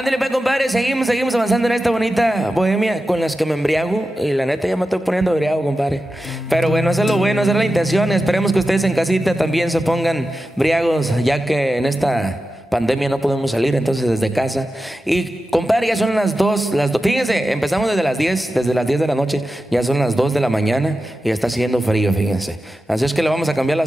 Ándale, pues, compadre, seguimos, seguimos avanzando en esta bonita bohemia con las que me embriago. Y la neta ya me estoy poniendo embriago, compadre. Pero bueno, eso es lo bueno, esa es la intención. Esperemos que ustedes en casita también se pongan briagos, ya que en esta pandemia no podemos salir, entonces desde casa. Y compadre, ya son las dos, las dos. Fíjense, empezamos desde las 10, desde las 10 de la noche, ya son las 2 de la mañana y está haciendo frío, fíjense. Así es que le vamos a cambiar la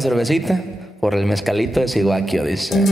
cervecita por el mezcalito de Siguaquio, dice.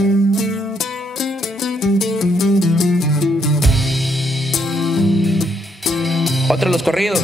Otro de los corridos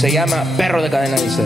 se llama Perro de Cadena, dice.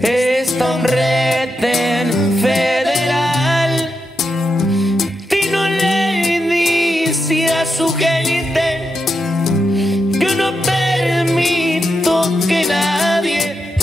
Está un retén federal y no le dice a su gente yo no permito que nadie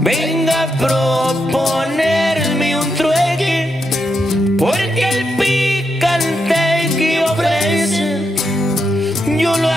venga a proponerme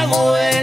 yo lo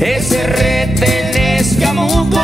ese retén es camuco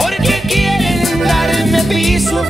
porque quieren darme piso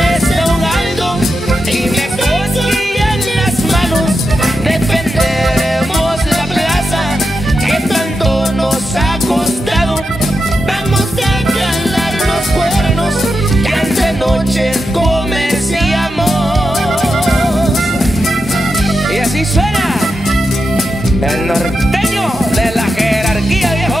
el norteño de la jerarquía, viejo.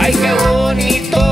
Ay, qué bonitos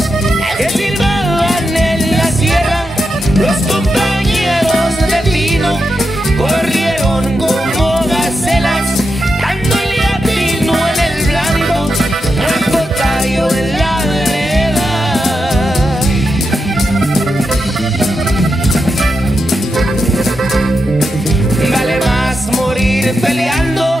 peleando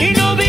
y no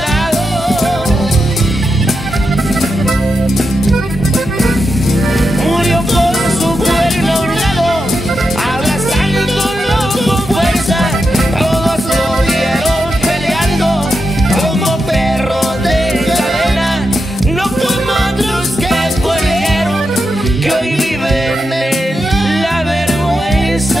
que hoy viven en la vergüenza.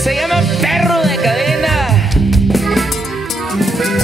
Se llama Perro de Cadena.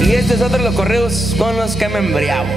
Y este es otro los correos con los que me embriago.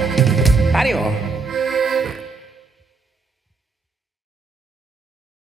¡Ánimo!